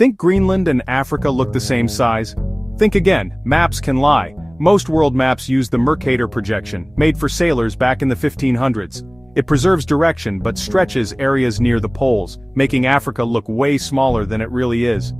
Think Greenland and Africa look the same size? Think again, maps can lie. Most world maps use the Mercator projection, made for sailors back in the 1500s. It preserves direction but stretches areas near the poles, making Africa look way smaller than it really is.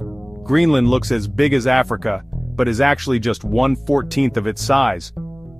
Greenland looks as big as Africa, but is actually just one-fourteenth of its size.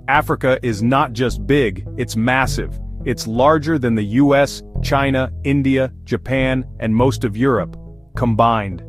Africa is not just big, it's massive. It's larger than the US, China, India, Japan, and most of Europe, combined.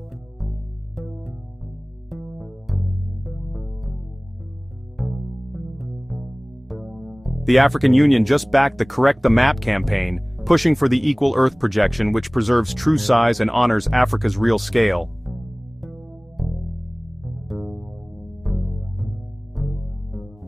The African Union just backed the Correct the Map campaign, pushing for the Equal Earth projection which preserves true size and honors Africa's real scale.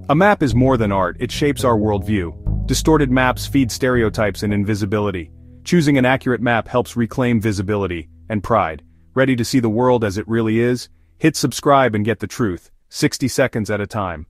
A map is more than art, it shapes our worldview. Distorted maps feed stereotypes and invisibility. Choosing an accurate map helps reclaim visibility and pride. Ready to see the world as it really is? Hit subscribe and get the truth, 60 seconds at a time.